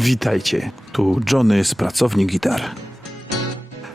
Witajcie, tu Johnny z Pracownik Gitar.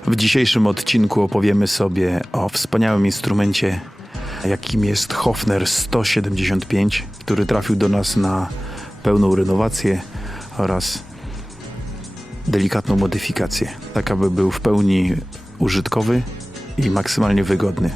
W dzisiejszym odcinku opowiemy sobie o wspaniałym instrumencie, jakim jest Hofner 175, który trafił do nas na pełną renowację oraz delikatną modyfikację, tak aby był w pełni użytkowy i maksymalnie wygodny.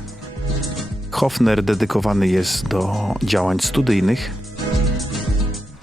Hofner dedykowany jest do działań studyjnych,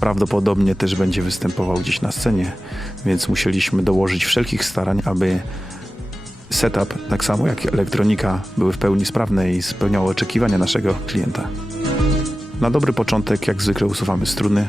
prawdopodobnie też będzie występował gdzieś na scenie, więc musieliśmy dołożyć wszelkich starań, aby setup, tak samo jak elektronika, były w pełni sprawne i spełniały oczekiwania naszego klienta. Na dobry początek, jak zwykle, usuwamy struny,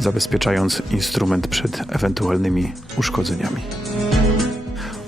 zabezpieczając instrument przed ewentualnymi uszkodzeniami.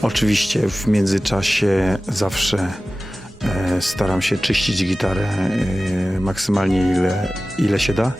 Oczywiście w międzyczasie zawsze e, staram się czyścić gitarę e, maksymalnie ile, ile się da.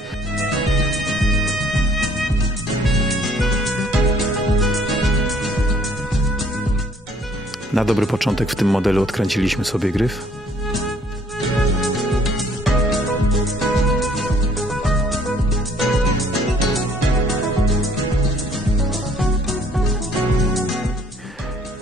Na dobry początek w tym modelu odkręciliśmy sobie gryf.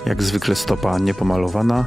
Jak zwykle stopa niepomalowana,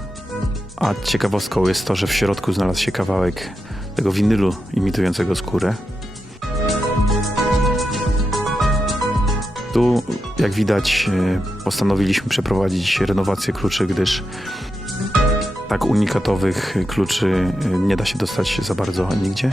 a ciekawostką jest to, że w środku znalazł się kawałek tego winylu imitującego skórę. Tu, jak widać, e, postanowiliśmy przeprowadzić renowację kluczy, gdyż tak unikatowych kluczy e, nie da się dostać za bardzo nigdzie.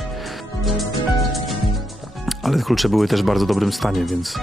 Ale klucze były też w bardzo dobrym stanie, więc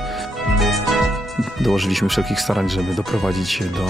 dołożyliśmy wszelkich starań, żeby doprowadzić je do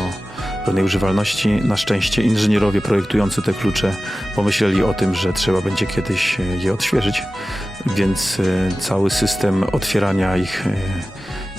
pełnej używalności. Na szczęście inżynierowie projektujący te klucze pomyśleli o tym, że trzeba będzie kiedyś e, je odświeżyć, więc cały system otwierania ich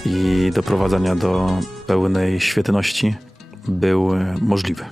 i doprowadzania do pełnej świetności był możliwy.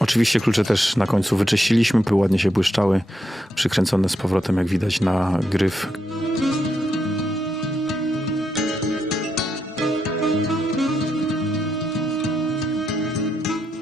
Oczywiście klucze też na końcu wyczyściliśmy, ładnie się błyszczały, przykręcone z powrotem, jak widać, na gryf.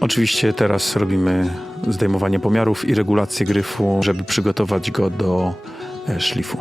Oczywiście teraz robimy zdejmowanie pomiarów i regulację gryfu, żeby przygotować go do e, szlifu.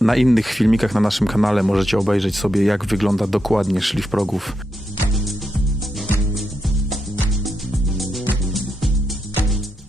Na innych filmikach na naszym kanale możecie obejrzeć sobie, jak wygląda dokładnie szlif progów.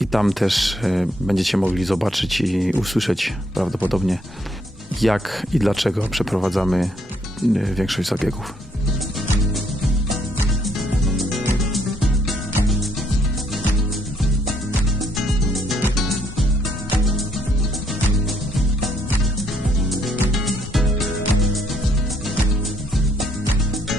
I tam też e, będziecie mogli zobaczyć i usłyszeć prawdopodobnie, jak i dlaczego przeprowadzamy większość zabiegów.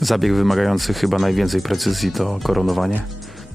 Zabieg wymagający chyba najwięcej precyzji to koronowanie,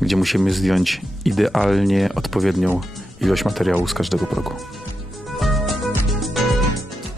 gdzie musimy zdjąć idealnie odpowiednią ilość materiału z każdego progu.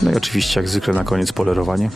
No i oczywiście jak zwykle na koniec polerowanie.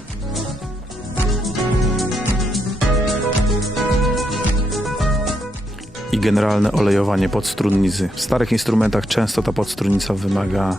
I generalne olejowanie podstrunnicy. W starych instrumentach często ta podstrunnica wymaga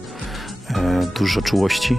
e, dużo czułości.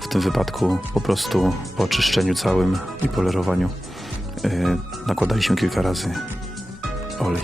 W tym wypadku po prostu po oczyszczeniu całym i polerowaniu e, nakładaliśmy kilka razy olej.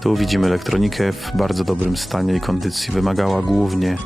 Tu widzimy elektronikę w bardzo dobrym stanie i kondycji. Wymagała głównie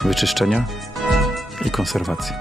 wyczyszczenia i konserwacji.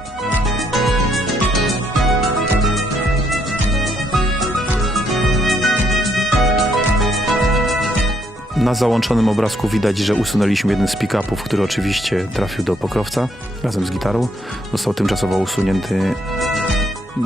Na załączonym obrazku widać, że usunęliśmy jeden z pick-upów, który oczywiście trafił do pokrowca razem z gitarą. Został tymczasowo usunięty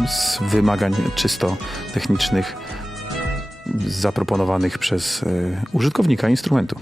z wymagań czysto technicznych zaproponowanych przez e, użytkownika instrumentu.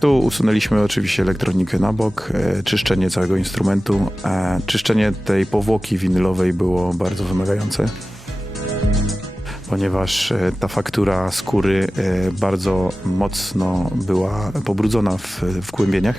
Tu usunęliśmy oczywiście elektronikę na bok, e, czyszczenie całego instrumentu. E, czyszczenie tej powłoki winylowej było bardzo wymagające, ponieważ e, ta faktura skóry e, bardzo mocno była pobrudzona w, w kłębieniach.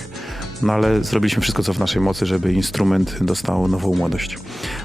no ale zrobiliśmy wszystko, co w naszej mocy, żeby instrument dostał nową młodość.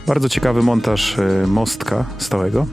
Bardzo ciekawy montaż e, mostka stałego.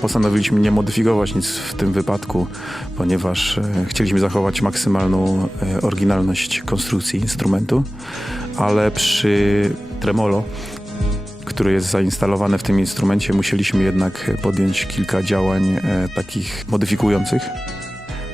Postanowiliśmy nie modyfikować nic w tym wypadku, ponieważ chcieliśmy zachować maksymalną oryginalność konstrukcji instrumentu, ale przy tremolo, który jest zainstalowany w tym instrumencie, musieliśmy jednak podjąć kilka działań e, takich modyfikujących.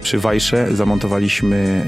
Przy wajsze zamontowaliśmy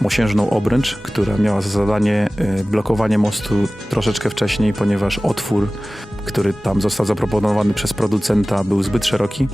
mosiężną obręcz, która miała za zadanie e, blokowanie mostu troszeczkę wcześniej, ponieważ otwór, który tam został zaproponowany przez producenta, był zbyt szeroki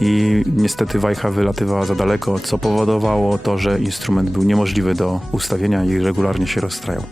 i niestety wajcha wylatywała za daleko, co powodowało to, że instrument był niemożliwy do ustawienia i regularnie się rozstrajał.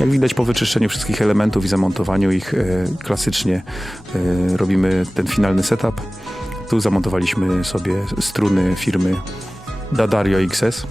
Jak widać po wyczyszczeniu wszystkich elementów i zamontowaniu ich e, klasycznie e, robimy ten finalny setup. Tu zamontowaliśmy sobie struny firmy Dadario XS.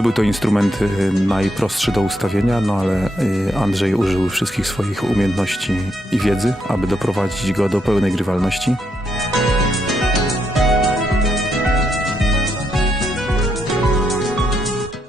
Nie był to instrument y, najprostszy do ustawienia, no ale y, Andrzej użył wszystkich swoich umiejętności i wiedzy, aby doprowadzić go do pełnej grywalności.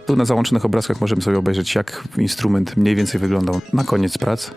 Tu na załączonych obrazkach możemy sobie obejrzeć, jak instrument mniej więcej wyglądał na koniec prac.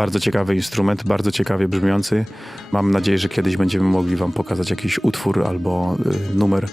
Bardzo ciekawy instrument, bardzo ciekawie brzmiący. Mam nadzieję, że kiedyś będziemy mogli Wam pokazać jakiś utwór albo y, numer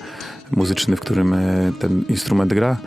muzyczny, w którym y, ten instrument gra.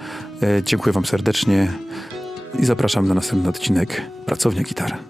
Y, Dziękuję Wam serdecznie i zapraszam na następny odcinek Pracownia Gitar.